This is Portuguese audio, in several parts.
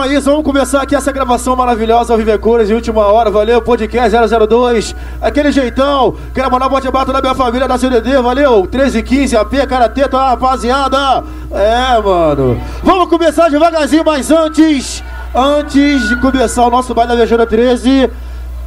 Então é isso, vamos começar aqui essa gravação maravilhosa ao Viver Cores em última hora, valeu, podcast 002, aquele jeitão, quero mandar um bote bato da minha família da CDD, valeu, 1315, AP, Karatê, tá, rapaziada, é, mano, vamos começar devagarzinho, mas antes, antes de começar o nosso baile da Viajora 13,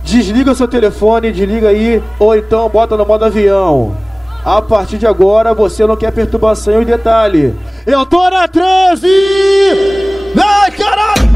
desliga o seu telefone, desliga aí, ou então bota no modo avião. A partir de agora, você não quer perturbação e detalhe. Eu tô na 13! Vem, caralho!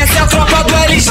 Essa é a tropa do LG.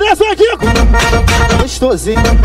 Desce aqui! Gostosinho. Tá?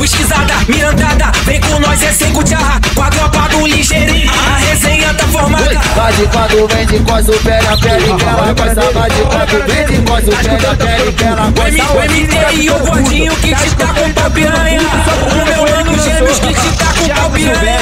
Pesquisada, mirandada, vem com nós, é sem cucharra. Com a tropa do ligeirinho, a resenha tá formada. Vai de quatro, vem de cos, o pele a pele que ela gosta. Vai de quatro, vem de cos, o pele a pele que ela O, M, gosta. o MT e o gordinho que te tá com pau piranha. O meu mano gêmeos que te tá com pau piranha.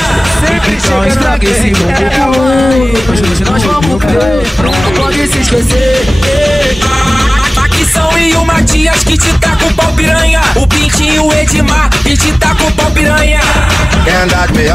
Não estrague esse mundo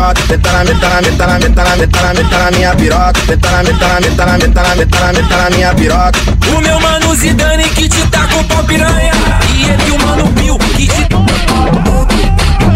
meiota, meta na meta na meta na meta na meta na meta na minha piroca. Meta na meta na meta na meta na meta na meta na minha piroca. O meu mano Zidane que te tá com pau piranha. E ele o mano Bill que te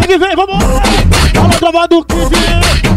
Vem, vem, vamos! Fala, tropa do 15,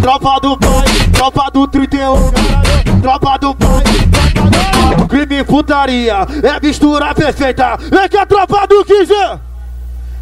tropa do pai, tropa do 31, caralho, tropa do pai, tropa do crime e putaria, é mistura perfeita, vem que a tropa do 15!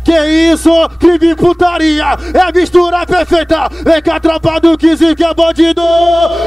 Que isso, crime e putaria, é mistura perfeita, vem que a tropa do 15 que é bandido,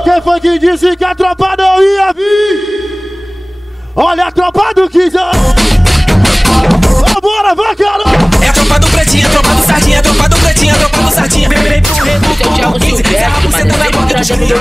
quem foi que disse que a tropa não ia vir? Olha a tropa do 15! Vambora, vai, cara! É a tropa do pretinho, a tropa do sardinha, a tropa do pretinho, a tropa do sardinha. Vem, vem pro reduto, 15, Silvestre, a buceta mano, na vem do.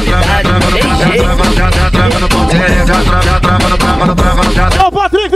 É o Patrick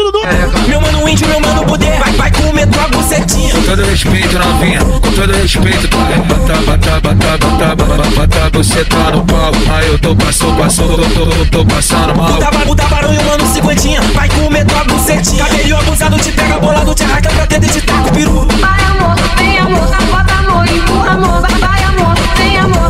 todo respeito, botar, botar, botar, botar, botar, botar, você tá no pau. Aí eu tô passando, passando, tô, tô, tô passando mal. O tava- O tabarão e o mano cinquentinha, vai comer tua bucetinha. Cabelinho abusado, te pega bolado, te arranca pra dentro e te taca o peru. Vai amor, vem amor, bota amor, empurra amor, vai, vai amor, vem amor,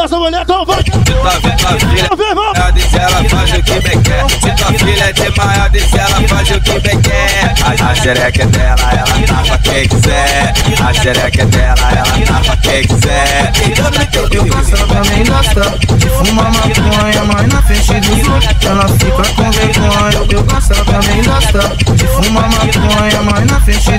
nessa, mulher, então vai! Tua filha, tua filha vamos! maior de ela faz o que bem quer. Se tua filha é de maior de ela faz o que bem quer. A, a xereca é dela, ela tá pra quem quiser. A xereca é dela, ela tá pra quem quiser. Eu ela também gosta De fumar maconha, mas na frente dos outros Ela fica com vergonha Eu ela também gosta De fumar maconha, mas na frente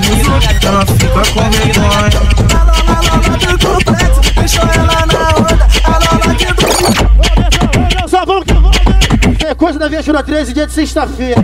dos outros Ela fica com vergonha Só vamos que vamos! É coisa da Viajura 13, dia de sexta-feira.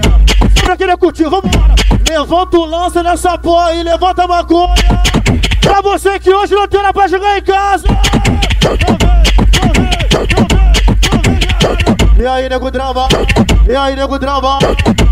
Pra quem não curtiu, vambora! Levanta o lance nessa porra aí, levanta a maconha! Pra você que hoje não tem nada pra jogar em casa! E aí, nego drama? E aí, nego drama?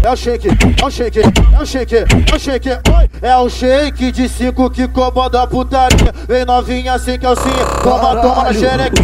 É o shake, é o shake, é o shake, é o shake, oi! É o shake de cinco que comanda a putaria. Vem novinha sem calcinha, toma, toma na xereca.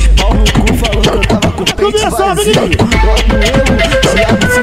Começou, menino!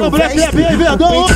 O Black é bem verdão!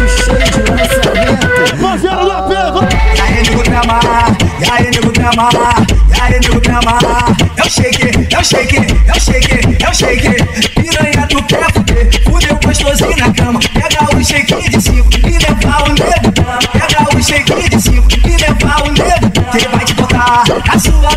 Da peva! E aí, nego amarra, e aí, nego me amarra, e aí, nego me amarra. É o shake, é o shake, é o shake, é o shake. Piranha do quer fuder, fudeu gostosinho na cama. Pega o shake de cinco e levar o nego. Pega o shake de cinco e levar o nego. Que ele vai te botar na sua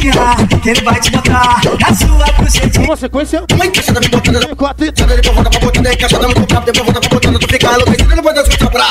bucetinha. Que ele vai te botar na sua bucetinha. Uma sequência. Que tá me botando Quatro e Depois volta pra botando, encaixada no copo, depois volta pra botando, tu fica enlouquecido, depois das costas pra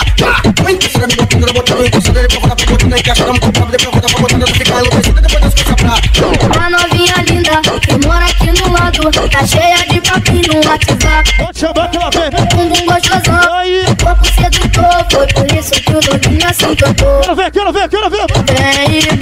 que tá me botando, botando, encaixada, depois volta pra botando, encaixada no copo, depois volta pra botando, tu fica enlouquecido, depois das costas pra Uma novinha linda que mora aqui no lado, tá cheia de papinho no WhatsApp. Pode chamar que ela vem. Bumbum gostosão, Aí. corpo sedutor, foi por isso que o doguinho assim cantou. Quero ver, quero ver, quero ver. Vem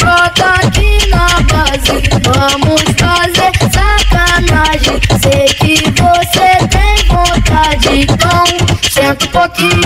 senta um pouquinho.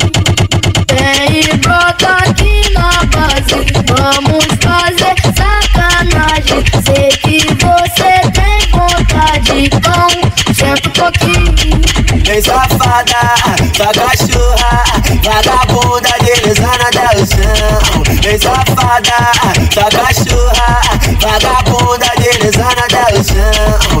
Vem e brota aqui na base, vamos fazer sacanagem. Sei que você tem vontade, então senta um pouquinho. Vem safada, vai cachorra, vagabunda, deslizando até o chão. Vem safada, sua cachorra Vagabunda deslizando até o chão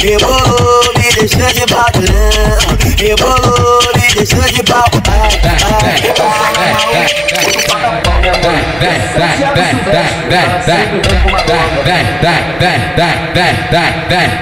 Rebolou, me deixou de padrão Rebolou,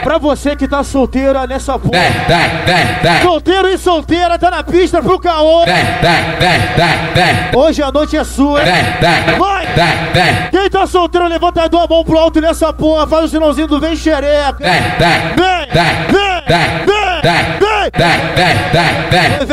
Pra você que tá solteira nessa porra. Solteiro e solteira, tá na pista pro caô. Hoje a noite é sua. Vai! Quem tá solteiro, levanta a mãos pro alto nessa porra. Faz o sinalzinho do vem xereca. Vem! Vem! Vem! Vem! Vem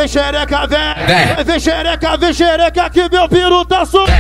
xereca, vem! Vem xereca, vem xereca que meu piru tá solto.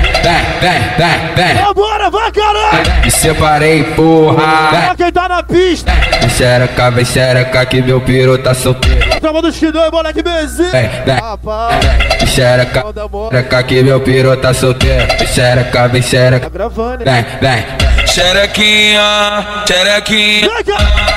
Vambora, vai caralho! Me separei, porra. Pra quem tá na pista. Vem xereca, vem xereca que meu piru tá solteiro. Trava dos que dois, moleque benzinho. Vem, vem. Rapaz, Vem xereca, xereca que meu piru tá solteiro. Vem xereca, vem tá xereca. gravando, hein? Vem, vem. Xerequinha, xerequinha.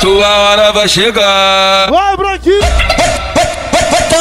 Tua hora vai chegar. Vai, branquinho!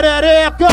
perereca.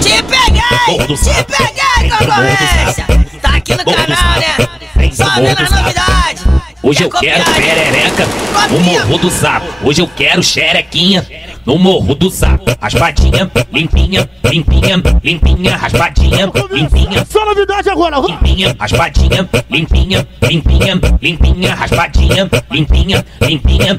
Te peguei! Te peguei, concorrência! Tá aqui no canal, né? Só vendo as novidades! Hoje eu Quer quero perereca Copia. morro do sapo. Hoje eu quero xerequinha no morro do sapo. Raspadinha, limpinha, limpinha, limpinha, raspadinha, limpinha. Só novidade agora, limpinha, raspadinha, limpinha, limpinha, limpinha, raspadinha, limpinha, limpinha,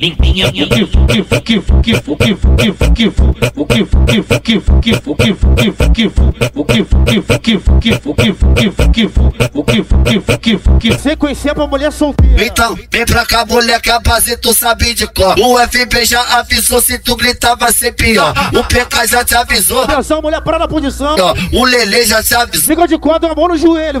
limpinha. Kifo, kifo, kifo, kifo, kifo, kifo, kifo, o kifo, kifo, kifo, kifo, kifo, kifo, kifo, o kifo, kifo, kifo, kifo, kifo, kifo, kifo, o kifo, kifo, kifo, kifo. Sequência pra mulher solteira. Então, vem pra cá, moleque, a base tu sabe de cor. O FB já avisou se tu grita vai ser pior. O PK já te avisou, Atenção, mulher, para na posição. ó. O Lele já te avisou. Fica de quatro, a mão no joelho.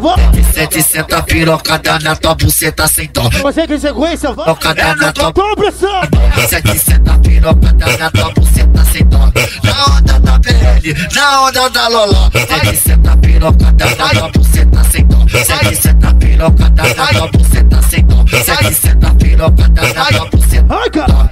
Vamos. Sente, senta, pirocada na tua buceta sem dó. Você que em sequência, vai. Pirocada na tua Toma pressão. Sente, senta, pirocada na tua buceta sem dó. Na onda da BL, na onda da Loló. Sente, senta, pirocada na tua buceta sem dó. Sente, senta, pirocada na tua buceta sem dó. Sente, senta, pirocada na tua buceta. Ai, cara.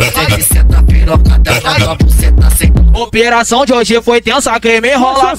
Up. Dó. Operação de hoje foi tensa, creme rola.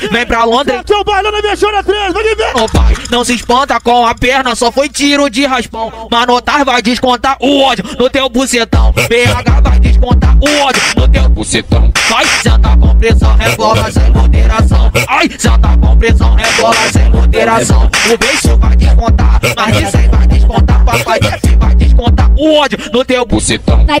Vem pra Londres. Seu bailando, mexeu na três. Vai de ver. Ô pai, não se espanta com a perna, só foi tiro de raspão. Manotar vai descontar o ódio no teu bucetão. BH vai descontar o ódio no teu bucetão. Vai, senta com pressão, rebola sem moderação. Ai, senta com pressão, rebola sem moderação. O beijo vai descontar, mas de 100 vai descontar. Papai Jeff vai descontar o ódio no teu bucetão. Vai,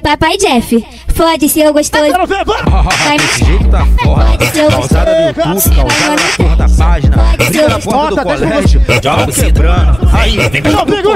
papai Jeff. Fode seu gostoso. Desse jeito tá foda. Fode seu Causada no YouTube, causada na porra da página. Briga na porta do colégio. Joga o quebrando. Aí, Vem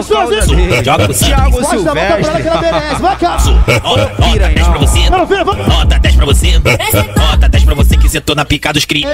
sozinho. dele. Joga o. Thiago Silvestre. nota 10 pra você. Nota 10 pra você. Nota 10 pra você que sentou na pica dos cri.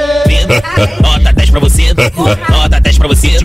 Nota 10 pra você. Nota 10 pra você.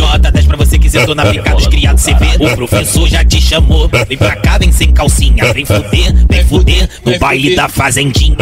Nota 10 pra você que sentou na pica dos criados CV. O professor já te chamou. Vem pra cá, vem sem calcinha. Vem fuder, vem fuder. No baile da fazendinha.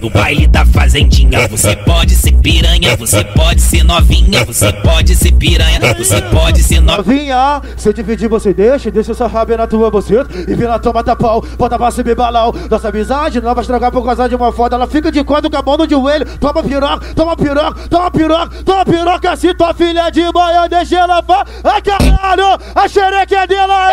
No baile da fazendinha. Você pode ser piranha. Você pode ser novinha. Você pode ser piranha. Você pode ser novinha. Novinha, se eu dividir você deixa, deixa essa raba na tua buceta e vira toma da pau, bota pra subir balau. Nossa amizade não vai estragar por causa de uma foda. Ela fica de quatro com a mão no joelho, toma piroca, toma piroca, toma piroca, toma piroca. Se tua filha é de manhã, deixa ela pra. Ai caralho, a xereca é dela,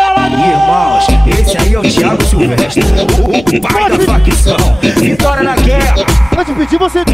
ela. Irmãos, esse aí é o Thiago Silvestre, resto da facção. Vitória na guerra. Pode pedir você.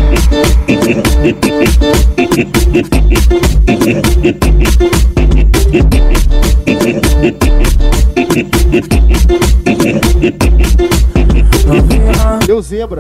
Novinha Deu zebra.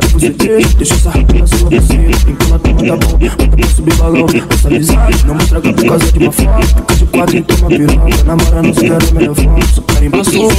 Deixa essa rapa na sua buceta Empina, toma, tá bom Bota pra subir balão Essa amizade não mostra por causa de uma foto Fica de quatro e toma piroca Namora não se quer melhor foto Só carimba sou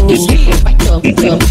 Vai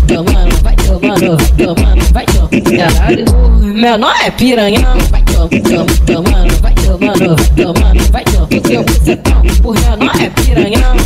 tomando, vai tomando, vai tomando, vai tomando. Caralho, menor é piranha. Vai tomando, vai tomando, vai tomando. tomando, vai tomando, vai tomando seu bucetão. O menor é piranhão.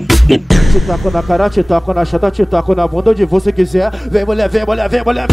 Te taco na cara, te taco na chata, te taco na bunda onde você quiser. Vem mulher, vem mulher, vem mulher.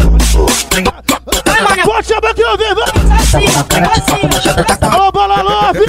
Pode chamar que eu vai! Ô, Bala Love!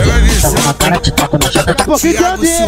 Porque cadê?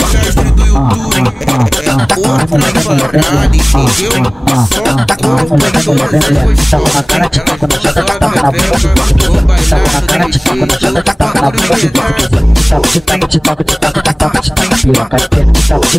Ô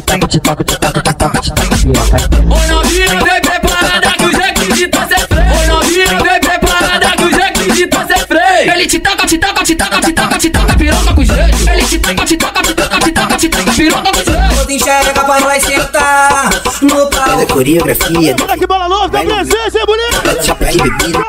novinha, vem preparada que o jeito de tá sem freio. Ô novinha, vem preparada que o jeito de tá sem freio. Ele te toca, te toca, te toca, te toca, te toca, piroca com jeito. Ele te toca, te toca, te toca, te toca, te toca, piroca com jeito. Todo enxerga pra sentar no pau. É coreografia. Olha que bola louca, presença, é bonito. Chapéu de bebida.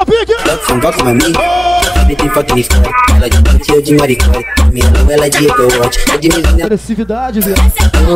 São Doc, meu amigo. Me foto no story. Ela bote, eu de maricói. Minha mão, ela de etote. É de menina. Agressividade, velho.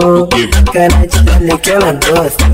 Oh, cara de talha que ela gosta.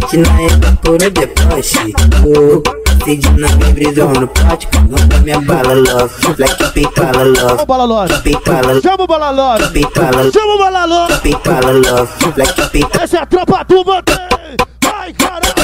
Bate na época por o deboche. Oh, Sede na minha brisão no pote. Manda minha bala love. Black peitala love. Bala Love. Peitala Chama o Bala Love. Chama o Bala Love. Peitala love. Black peitala. Essa é a tropa do. Vai, caralho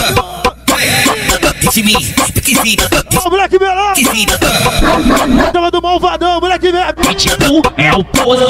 de mim. O moleque melão! Tava do malvadão, moleque melão! É o povo!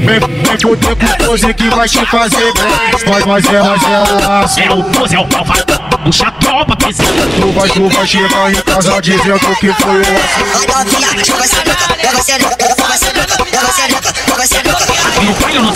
Vem com o tempo hoje que vai te fazer bem. Mas, vai é, mas é o laço. É o pose, é o malvadão. Puxa a tropa, pesado. Tu vai, tu vai chegar em casa dizendo que foi o laço. Vai, novinha, joga essa boca, joga essa boca, joga essa boca, joga essa boca, joga essa boca. E o pai não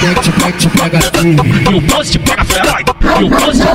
pega, pega, pega. E o pose te pega feroz. E o pose te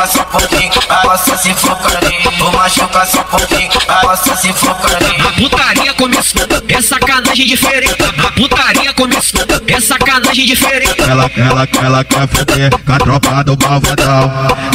machucar só um pouquinho, a nossa se focadinho. Vou machucar só um pouquinho, a nossa se focadinho. A putaria começou, é sacanagem diferente. A putaria começou, é sacanagem diferente. Ela, ela, ela quer fuder com a tropa do malvadão.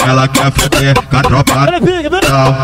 Ela quer fuder com a tropa do malvadão.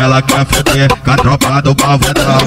Ela quer fuder com a tropa do malvadão.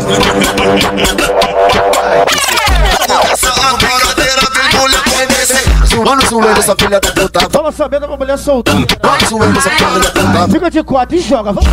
Mano, zoeira essa filha da puta. Fala sabendo uma mulher soltar. Mano, zoeira essa filha da puta. Fica de quatro e joga. vai.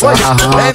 Vai agarrando,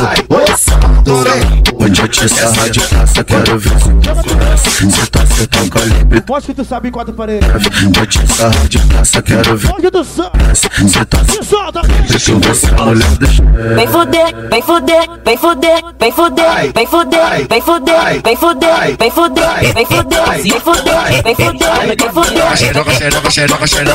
vai agarrando, Hoje eu te sarra de praça, quero ver se tu conhece. Se tá acertando calibre, Mostra que tu sabe em quatro paredes. eu te sarra de praça, quero ver Onde tu sabe? se tá Se solta. se você é mulher deixa. Vem fuder, vem fuder, vem fuder, vem fuder, vem fuder, vem fuder, vem fuder, vem fuder, vem fuder, vem fuder, vem fuder, vem fuder.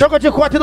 Joga de quatro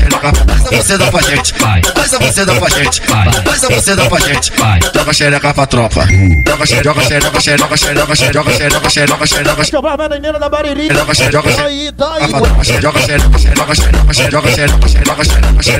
e não pare. Você dá pra gente, mas você dá pra gente, mas você dá pra gente. Joga xereca pra tropa. Joga xereca, joga xereca, joga xereca, joga xereca, joga xereca. Chamar a menina da Bariri. Joga xereca, joga Aí, tá aí. Joga xereca, joga xereca, joga xereca, joga xereca,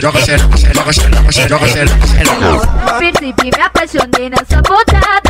joga xereca, joga xereca, joga xereca. Percebi, me apaixonei nessa botada.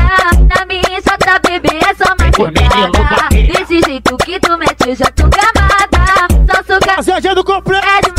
Na minha chata, bebê, é só mais. Desse jeito que tu mete, eu já tô gamada. Só sugar. Zé do completo.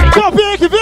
Que vem.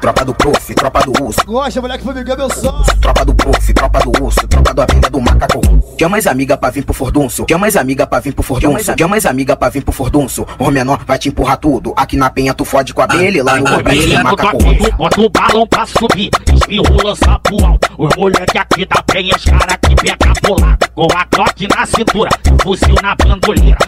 Tropa do prof, tropa do urso. Gosta, moleque, formigueiro, meu som. Tropa do prof, tropa do urso, tropa do abelha do macaco. Quer mais amiga pra vir pro fordunço? Quer mais amiga pra vir pro fordunço? Quer mais amiga pra vir pro fordunço? O menor vai te empurrar tudo. Aqui na penha tu fode com a abelha, lá no Abelha do macaco. bota o balão pra subir. Espirro lança pro alto. Os moleque aqui da penha, os cara que pega bolada. Com a croque na cintura, o fuzil na bandoleira.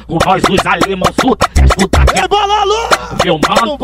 Com nós os alemão suta, escuta que é bala louca. Meu mano.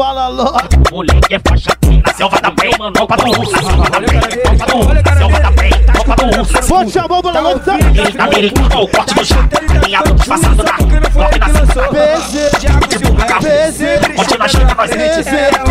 Moleque é faixa a selva da bem, roupa do russo. Olha a selva da bem, roupa do russo. urso. Forte a mão, bora lançar. Da mericuca, o corte do chão. Alinhado, passando da golpe da cinta. Tipo macaco, continua achando nós hits.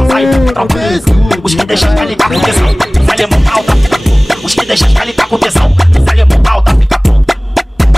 Sai do. Os que deixam calitar com tesão. Alemão alta, fica puta. Os que deixam calitar com tesão. Alemão alta, fica puta.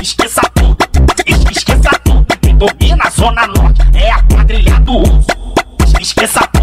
Esqueça tudo, esqueça tudo. Quem domina a zona norte é a quadrilha do urso. Esqueça tudo.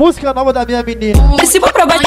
Música nova da minha menina. De cima pra baixo,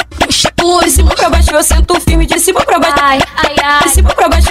de cima pra baixo eu sento firme, de cima pra baixo, ai, ai, ai. de cima pra baixo,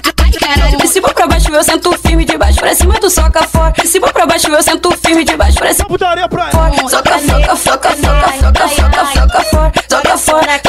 de cima pra baixo eu sento firme, de baixo pra cima tu soca fora, de cima pra baixo eu sento firme, de baixo pra cima Putaria pra fora, soca, soca, soca, soca, soca, soca, soca fora,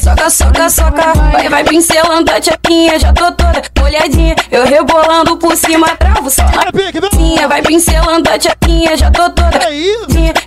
soca fora, soca vai pincelando a tchapinha, já tô toda molhadinha. Eu rebolando por cima, travo só na pinha. Vai pincelando a tchapinha, já tô toda.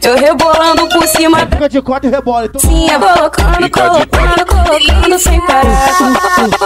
Eu rebolando por cima, Fica de quatro e rebola. Então... pinha. Colocando, colocando, colocando sem parar. Colocando,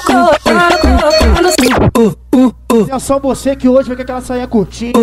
colocando sem Atenção você que hoje vem com aquela saia curtinha.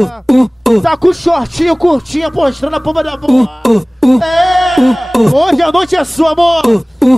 Tá com shortinho curtinho, mostrando a pomba da bola. É, hoje a noite é sua, amor.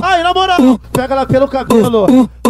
Aí, na moral, pega ela pelo cabelo.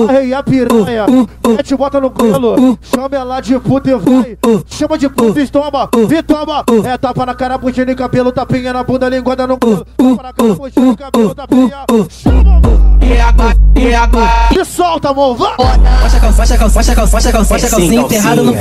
Aí, a piranha. Mete, bota no colo. Chama ela de puta e vai. Chama de puta e toma. E toma. É tapa na cara, puxando em cabelo, tapinha na bunda, linguada no colo. Tapa na cara, puxando cabelo, tapinha. Chama, amor. E agora, e agora. E solta, amor. Vai. Faixa calça, faixa calça, faixa calça, faixa calça, faixa enterrada no.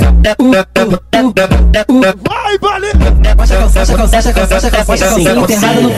Vai, vale. Faixa calça, faixa calça, faixa calça, faixa calça, faixa calcinha enterrada no.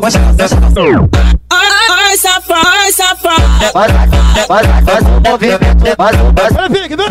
Faixa calça, faixa calça. Ai, safado, ai, safado. Faz, faz, faz o movimento, faz, Vic, vem.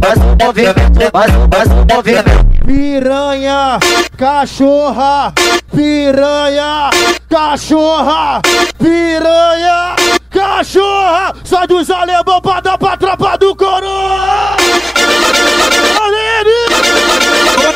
faz o movimento, faz, faz o movimento. Piranha, cachorra, piranha, cachorra, piranha, cachorra. Sai dos alemão pra dar pra tropa do coroa.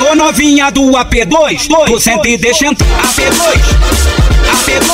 Ô novinha do AP2, tu sente e deixa entrar. AP2, AP2,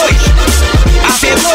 AP2,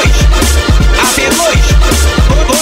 AP2. Ô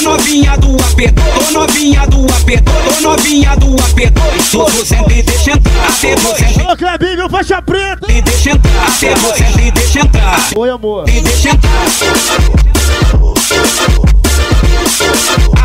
novinha do AP2, ô novinha do AP2, ô novinha do AP2, tu sente e deixa entrar. AP2, Ô, Clebinho, faixa preta. e deixa entrar. AP2, e deixa entrar. Oi, amor. E deixa entrar.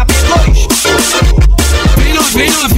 AP2. Vem no-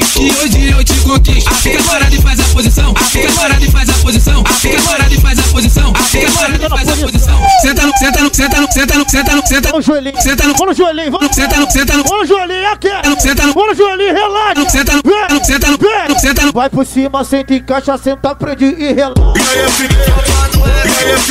Que hoje eu te conquisto. Fica parado e faz a posição. Fica parado e faz a posição. Fica parado e faz a posição. Fica parado e faz a posição. Senta no, senta no, senta no, senta no, senta no, senta no joelhinho. Senta no, Vamos no joelhinho, vamos. Senta no, senta no, Vamos no joelhinho, aqui. senta no, Vamos no joelhinho, relaxa. senta no, Vem, senta no, vem. senta no. Vai por cima, senta, encaixa, senta, prende e relaxa.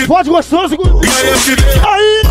Pode gostoso. Aí.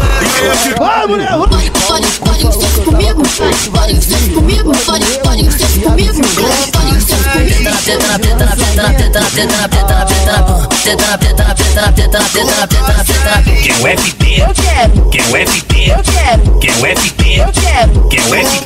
Vai, mulher. vai. Pode,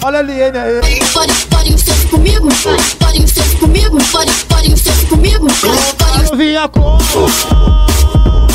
Olha ali, hein, né? aí. Pode, pode os teus comigo, pode, pode os teus comigo, pode, pode os teus comigo, pode, pode. Vinha com.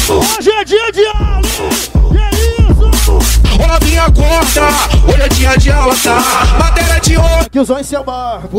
Hoje é dia de aula. E é isso. Hoje é dia de aula, tá? Matéria de hoje, Que os olhos se amarram.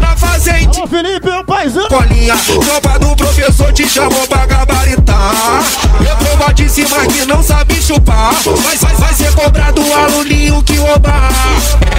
na fazenda. Ô, Felipe, é o paizão. Colinha, tropa do professor te chamou pra gabaritar. Reprovadíssima que não sabe chupar. Vai, vai, vai ser cobrado o aluninho que roubar.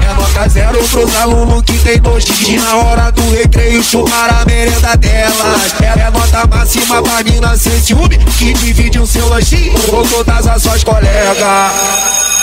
É nota zero pros alunos que tem. E na hora do recreio chupar a merenda delas. É, é nota máxima pra mina sem ciúme. Que divide o seu lanchinho com todas as suas colegas.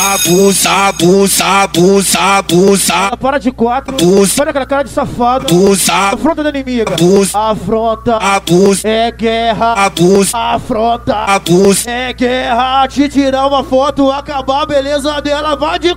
Abusa, abusa, abusa, abusa. Para de quatro. Abusa. Olha aquela cara de safado. Abusa. Afronta da inimiga. Abusa. Afronta. Abusa. É guerra. Abusa. Afronta. Abusa. É guerra. Te tirar uma foto, acabar a beleza dela. Vai de?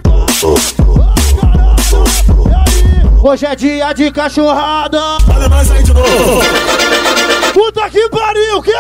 Hoje é dia de cachorrada. Olha mais aí de novo. Puta que pariu, que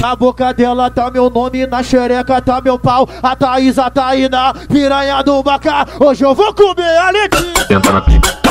na boca dela tá meu nome, na xereca tá meu pau. A Thaís, a Taína, piranha do Bacá. Hoje eu vou comer a Letícia. Tenta na pica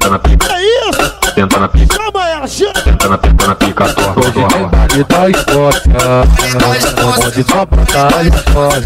tenta na pica. Era isso! Tentando aplicar. Chama ela, chama! na tentando aplicar tua Hoje tem baile da escola. Pode só tenta a escola.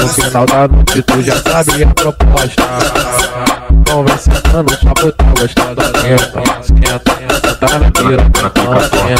No final da noite tu já sabe a proposta. Então vem sentando, só botar gostosa. Senta, senta, senta, tenta, na pira.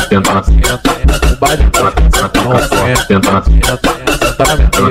tenta, senta. O baile da tenta, tenta, senta, senta, tenta, na pira. A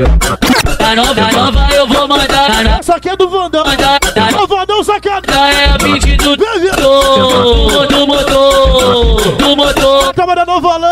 tenta, tenta, nova eu tenta, tenta, tenta, tenta, tenta, tenta, Vandão. Atenção, sacada! Já é a beat do, motor, do motor, do motor. Tá mandando o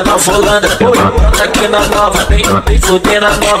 um valão. folanda, bota aqui na nova, vem, vem fuder na nova.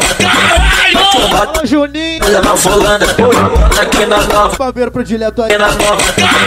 Ô, Juninho. Olha na folanda, bota aqui na nova. Babeiro predileto aí. Na nova.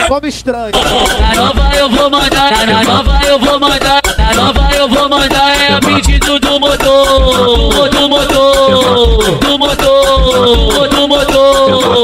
Como estranho. Na nova eu vou mandar, na nova eu vou mandar, na nova eu vou mandar, é a pedido do motor, do motor, do motor, do motor.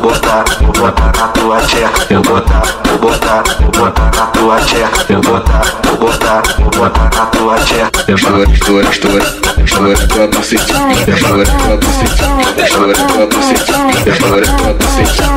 Botar, vou botar na tua tcheca, eu botar, eu botar, vou botar na tua tcheca, eu botar, eu botar, vou botar na tua tcheca. Estoura, estoura, estoura, estoura tua bucetinha, estoura tua bucetinha, estoura tua bucetinha, estoura tua bucetinha.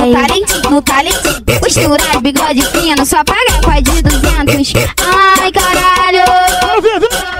No talento, no talento, costura, bigode fino, só paga quase duzentos. Ah,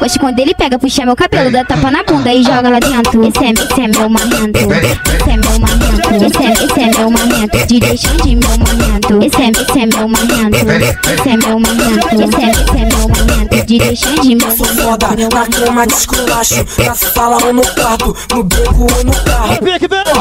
Hoje quando ele pega, puxa meu cabelo, dá tapa na bunda e joga lá dentro. Esse é, esse é meu marrento, esse é meu marrento, esse é, esse é meu marrento. DJ Xande, meu marrento, esse é, esse é meu marrento, esse é meu marrento, esse é, esse é meu marrento. DJ Xande, meu Sou foda na cama de esculacho Na sala ou no quarto, no beco ou no carro.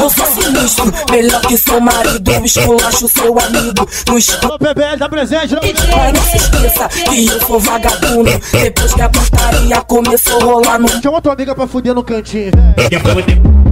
Eu sou sinistro, melhor que seu marido. Esculacho seu amigo. No escuro Ô, PBL, tá presente, não? Mas não se esqueça que eu sou vagabundo. Depois que a putaria começou a rolar no Chama tua amiga pra fuder no cantinho,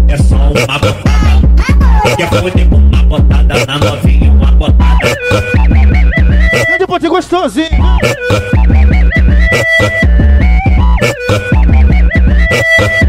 é só uma botada. Quer foder uma botada na novinha, uma botada. Grande ponte gostosinho.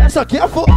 Essa aqui é foda.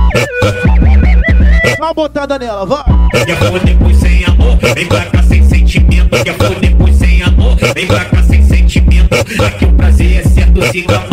Dá uma botada nela, vai. Quer pois sem amor, vem pra cá sem sentimento. Quer sem amor, vem pra cá sem sentimento. Aqui o prazer é só lamento.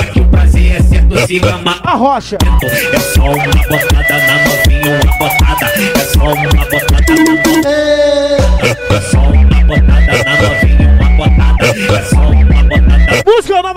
Aqui o prazer é seduzir gamado. A rocha. É só uma botada na novinha, uma botada. É só uma botada na novinha.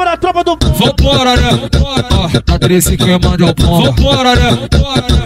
É nome da tropa do. Vambora, né? Ó, Tá três queimando é o pomba. Vambora, né?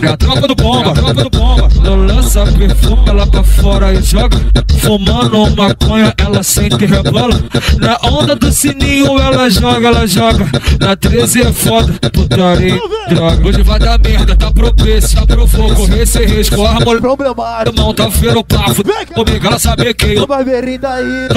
É a tropa do pomba, tropa do pomba. Ela lança perfume, ela pra fora e joga. Fumando maconha, ela sente rebola. Na onda do sininho, ela joga, ela joga. Na 13 é foda, putaria, droga. Hoje vai dar merda, tá propício, tá provoco. Correr sem risco, a mulher. Problemático. Irmão, tá vendo o papo. Comigo, ela sabe quem eu. Barbeirinho daí.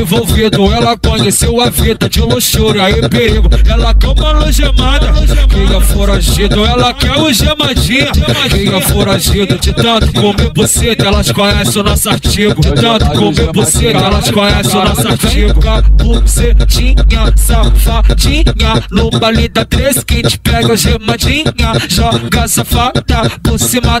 Envolvido, ela conheceu a vida de luxúria e perigo. Ela cama no gemada, quem é foragido, ela quer o gemadinha. Quem é foragido, de tanto comer buceta, elas conhecem o nosso artigo. De tanto comer buceta, elas conhecem o nosso artigo. Bucetinha, safadinha, no baile da 13, quem te pega gemadinha, joga safada por cima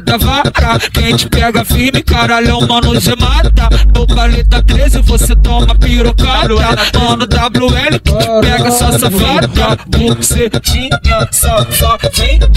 da vara. Quem te pega firme, caralhão, mano, gemada. No baile da 13, você toma pirocada. Mano, WL, que te pega só safada. Bucetinha, safadinha,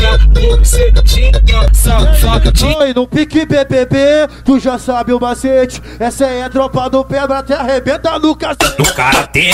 bucetinha, safadinha. Oi, no pique BBB, tu já sabe o macete. Essa aí é a tropa do pedra até arrebenta no cacete. No karatê,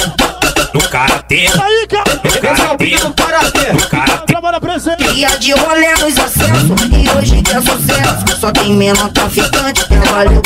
no karatê. Aí, cara. No karatê, no karatê. No karatê. Trabalha presente. Dia de rolê nos acessos E hoje tem sucesso. Só tem menor traficante que valeu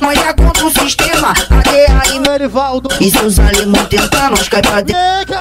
Nós é contra o sistema. Cadeia e Merivaldo? E seus alemão tentando Nós cai pra dentro.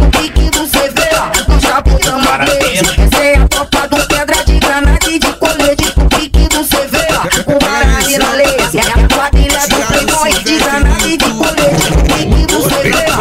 O pique do CVA Nós capotamos a vez. Essa é a tropa do pedra de granada e de colete. O pique do CVA Com vara na laser É a quadrilha do playboy De granada e de colete. O pique do CVA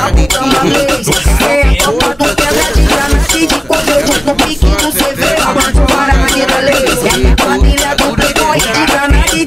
tá putando mesmo É, toma com quebradinha na com pique do CV para a vida laser família do playboy de granada e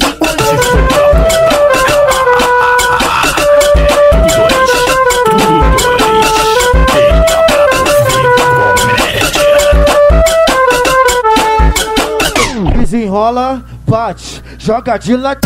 Desenrola, bate, joga de lado.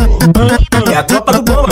É a tropa do bom,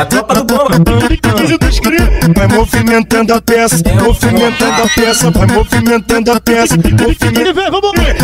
é a tropa do bomba. Vai movimentando a peça, movimentando a peça, vai movimentando a peça, movimentando,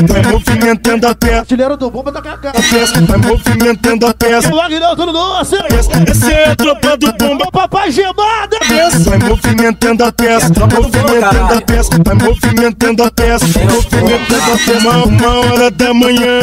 vai movimentando a peça. Artilheiro do bomba da Cacá. A peça, vai movimentando a peça. O Aguilhão, tudo doce. Essa é a tropa do bomba. Papai gemada. Vai movimentando a peça, movimentando a peça, vai movimentando a peça, movimentando a peça. Uma, hora da manhã,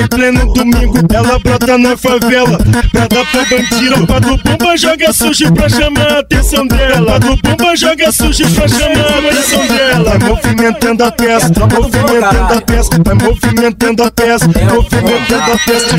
em pleno domingo, ela brota na favela, Nada pro bandido, tropa do bomba joga sujo pra chamar a atenção dela. Do bomba joga sujo pra chamar a atenção dela. Vai movimentando a peça, movimentando a peça, vai movimentando a peça, movimentando a peça.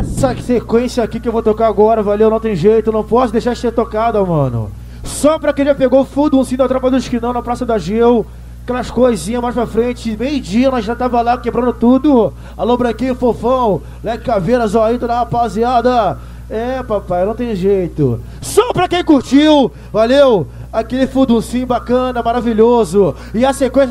Essa sequência aqui que eu vou tocar agora, valeu, não tem jeito, não posso deixar de ser tocada, mano. Só pra quem já pegou fundo um sino da tropa do esquinão na Praça da Geu, aquelas coisinhas mais pra frente, meio-dia nós já tava lá quebrando tudo. Alô, Branquinho, Fofão, Leque Caveira, Zoinho, toda a rapaziada. É, papai, não tem jeito. Só pra quem curtiu, valeu? Aquele fuduncinho bacana, maravilhoso. E a sequência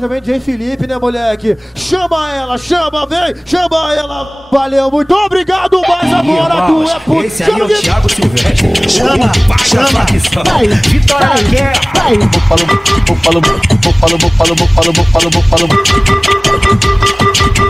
também de Felipe, né, moleque? Chama ela, chama, vem, chama ela. Valeu, muito obrigado, mas agora tu é puto. Esse aí é o Thiago Silvestre. Chama, chama. Vai, Vitória vai, Guerra. vai. Búfalo, búfalo, búfalo, búfalo, búfalo, búfalo, búfalo.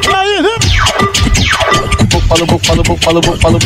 E aí, vem. Búfalo, búfalo, búfalo, búfalo.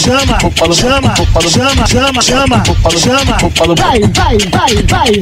Chama, chama, chama, chama, chama, chama. Vai, vai, vai, vai.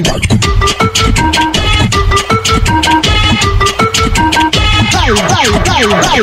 Vai, vai, vai, vai.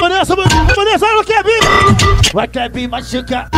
Vanessa, Vanessa, ela quer vir. Vai quer vir machucar.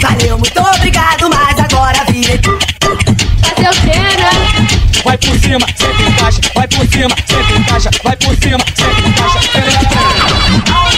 Valeu, muito obrigado, mas agora virei. Fazer o quê, né? Vai por cima, sempre encaixa, vai por cima, sempre encaixa, vai por cima, sempre encaixa. Vai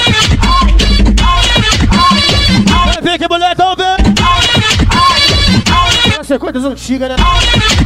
Coisas antigas, né?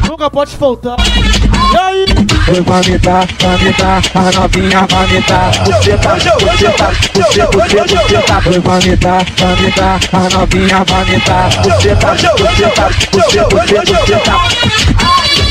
Nunca pode faltar. E aí? Oi, mamita, mamita, a novinha mamita. Você tá, você tá, você, você, você tá. Oi, mamita, mamita, a novinha mamita. Você tá, você tá, você, você, você tá.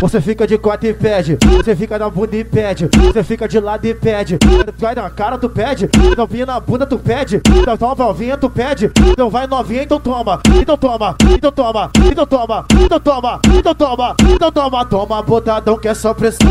Você fica de quatro e pede. Você fica na bunda e pede. Você fica de lado e pede. Vai na cara, tu pede. Então vinha na bunda, tu pede. Então toma novinha, tu pede. Então vai novinha, então toma. Então toma. Então toma. Então toma. Então toma. Então toma. Então toma. Toma botadão que é só pressão.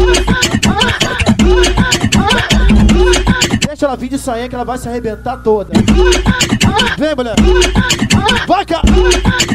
Deixa ela vir de sainha que ela vai se arrebentar toda. Vem, mulher. Vai, cá.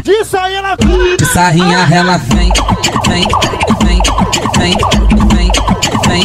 De sainha ela De sarrinha ela vem, vem, vem, vem, vem,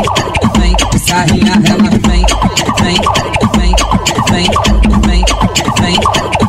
vem, sarrinha ela vem, vem, vem, vem, vem, vem,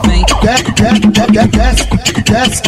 vem. Desce, desce, desce,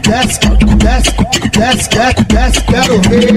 desce, desce, desce, desce, desce, quero ver.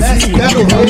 Desce, quero ver.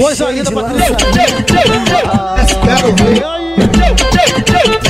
Coisa linda, Patrícia. Desce, quero ver. Vem, Desce, quero ver.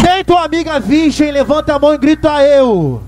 Vem tua amiga virgem, levanta a mão e grita eu.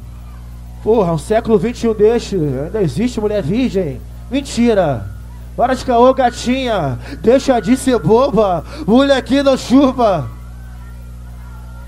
Porra, um século 21 deste, ainda existe mulher virgem? Mentira. Para de caô, gatinha. Deixa de ser boba. Mulher aqui não chupa.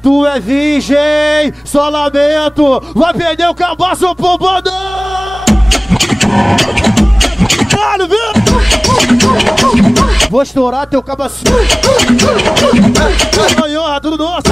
Tu é virgem, só lamento. Vai perder o cabaço pro bandão. Caralho, viu? Vou estourar teu cabacinho. Ai, honra, tudo nosso.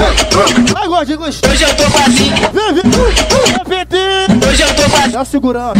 Vai, gordinho, gostei. Hoje eu tô facinho. Vem, vem. Hoje eu tô facinho. Tá segurando.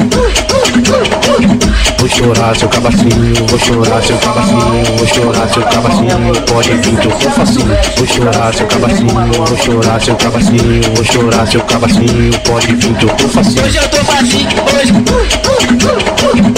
Vou chorar seu cabacinho, vou chorar seu cabacinho, vou chorar seu cabacinho, pode vir que eu sou facinho. Vou chorar seu cabacinho, vou chorar seu cabacinho, vou chorar seu cabacinho, pode vir que eu tô facinho. Hoje eu tô facinho. Hoje.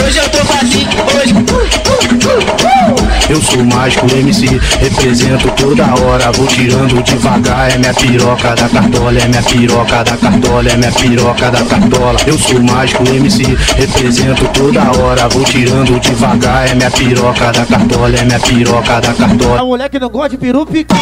Hoje eu tô facinho. Hoje. Eu sou mágico MC, represento toda hora, vou tirando devagar, é minha piroca da cartola, é minha piroca da cartola, é minha piroca da cartola. Eu sou mágico MC, represento toda hora, vou tirando devagar, é minha piroca da cartola, é minha piroca da cartola. A mulher que não gosta de peru pica.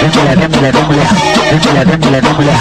vem mulher, vem mulher, vem mulher, vem mulher, vem mulher, vem mulher,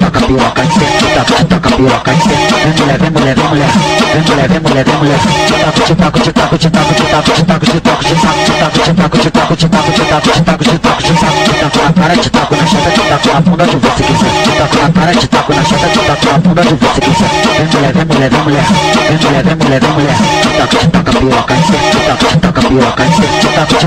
toca piroca em cima, toca piroca em cima, vem mulher, vem mulher, vem mulher, vem mulher, vem mulher, vem mulher, taco, te taco, te taco, te taco, te taco, te taco, te taco, te saco, te taco, te taco, te taco, te taco, te taco, te taco, te taco, te saco, te taco na cara, te taco na chata, te taco na bunda onde você quiser, te taco na cara, te taco na chata, te taco na bunda onde você vem mulher, vem mulher, vem mulher, vem mulher, vem mulher, vem mulher, te taco, te taco piroca em cima, te taco, te taco piroca em cima, te taco, te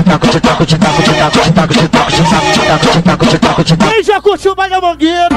taco, te taco, te taco, te taco, Vem já curtiu o baile Mangueira?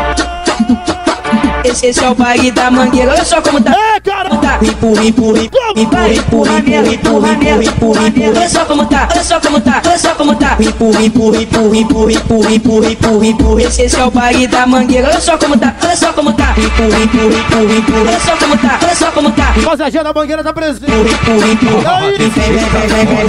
Esse, esse é o baile da mangueira. Olha só como tá. É, cara. Tá. Empurra, empurra, empurra, empurra, empurra, empurra, empurra, empurra, empurra, empurra. Olha só como tá. Olha só como tá. Olha só como tá. Empurra, empurra, empurra, empurra, empurra, empurra, empurra, empurra. Esse, esse é o baile da mangueira. Olha só como tá. Olha só como tá. Empurra, empurra, empurra, empurra. Olha só como tá. Olha só como tá. Passageiro da mangueira tá presente. Empurra, empurra, empurra. Vem, vem, vem, vem, vem,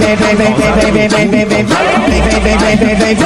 vem, vem, vem, vem, vem, vem, vem, vem, vem, vem, vem,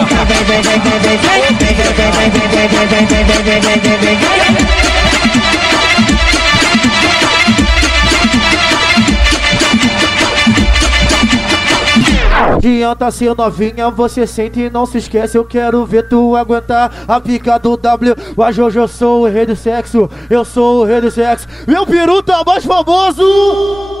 Adianta ser novinha, você sente e não se esquece. Eu quero ver tu aguentar a pica do W. Mas hoje eu sou o rei do sexo, eu sou o rei do sexo. Meu peru tá mais famoso!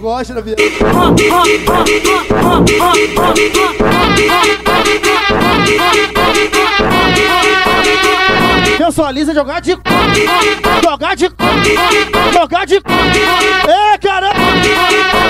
Gosta da vida. Eu sou a Lisa jogar de. Jogar de. Jogar de. Ei, caramba!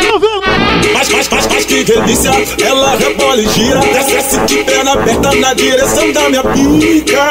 Não viu? Mas, mas, mas, mas que delícia, ela rebola e gira Desce de perna aberta na direção da minha pica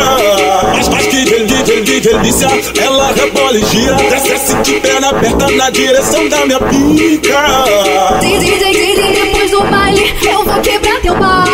Mas, mas que del, del, del, delícia, ela rebola e gira Desce de perna aberta na direção da minha pica DJ, DJ, depois do baile eu vou quebrar teu pau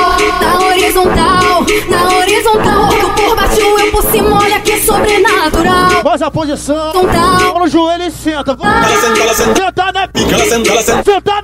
Na horizontal, na horizontal Eu por baixo, eu por cima, olha que sobrenatural Faz a posição. Frontal. No joelho e senta. Vai. Ela senta, ela senta. Senta na Pica, ela senta, ela senta. Senta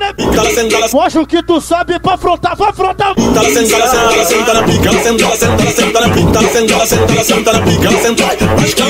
Mostra o que tu sabe pra afrontar. Vai afrontar. Ela senta, ela senta, ela senta na pica, ela senta, ela senta, ela senta na pica, ela senta, ela senta, ela senta na pica, ela senta, mas que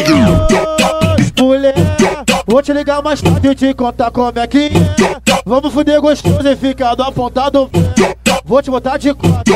Mulher, vou te ligar mais tarde e te contar como é que é. Vamos fuder gostoso e ficar do apontado. Vou te botar de quatro,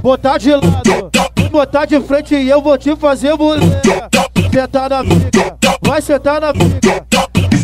botar de lado, botar de frente e eu vou te fazer mulher. Sentar na pica, vai sentar na pica.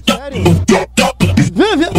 Sério? Vem, vem.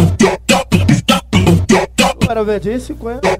Agora vem de 50. Ai,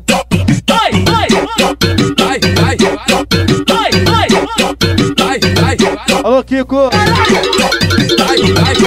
ai, ai, ai, ai, ai, ai, ai, ai, Alô, Kiko.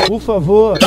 Por favor.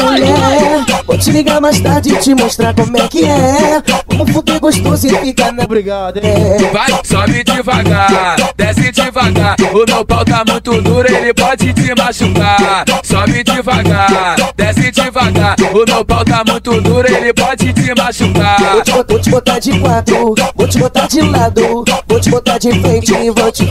Mulher, vou te ligar mais tarde e te mostrar como é que é. Vamos fuder gostoso e ficar na. Obrigado, hein? Vai, sobe devagar, desce devagar. O meu pau tá muito duro, ele pode te machucar. Sobe devagar, desce devagar. O meu pau tá muito duro, ele pode te machucar. Vou te, vou te botar de quatro, vou te botar de lado, vou te botar de frente e vou te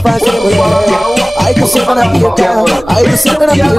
fazer mulher. Aí tu senta na pica, aí tu senta na pica,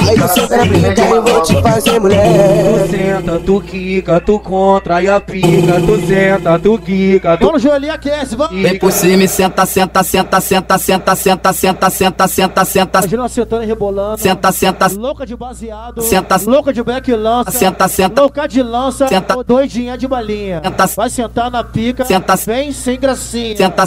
aí tu senta na pica e vou te fazer mulher. Tu senta, tu quica, tu contrai a pica, tu senta, tu quica, tu. Vamos, joelhinho, aquece, vamos. Vem por cima e senta, senta, senta, senta, senta, senta, senta, senta, senta, senta. Imagina sentando e rebolando. Senta, senta. Louca de baseado. Senta. Louca de back lança. Senta, senta. Louca de lança. Senta. Doidinha de balinha. Senta. Vai sentar na pica. Senta. Vem sem gracinha. Senta,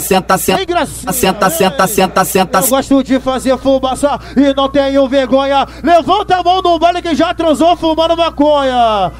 senta, senta. Sem gracinha. Senta, senta, senta, senta. Eu gosto de fazer fumaça e não tenho vergonha. Levanta a mão no baile que já transou fumando maconha.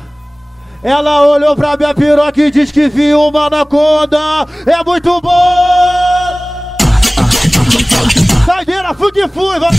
Ela olhou pra minha piroca e diz que viu uma anaconda. É muito bom! Saideira, fui que fui, vai!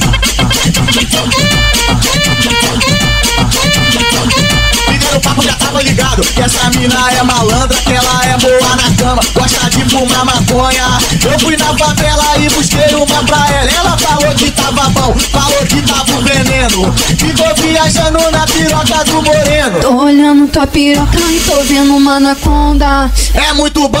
Papo já tava ligado. Que essa mina é malandra, que ela é boa na cama Gosta de fumar maconha. Eu fui na favela e busquei uma pra ela. Ela falou que tava bom, falou que um veneno Ficou viajando na piroca do moreno Tô olhando tua piroca e tô vendo uma anaconda. É muito bom,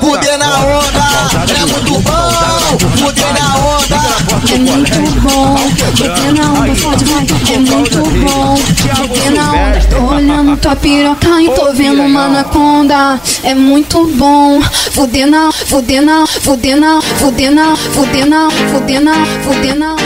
fuder na onda É muito bom, fuder na onda É muito bom, fuder na onda, vai. É muito bom, fuder na onda. Tô olhando tua piroca e tô vendo uma anaconda. É muito bom. Fudena, fudena, fudena, fudena, fudena, fudena, fudena, fudena,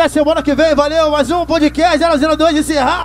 Até semana que vem, valeu, mais um podcast 002 encerrar.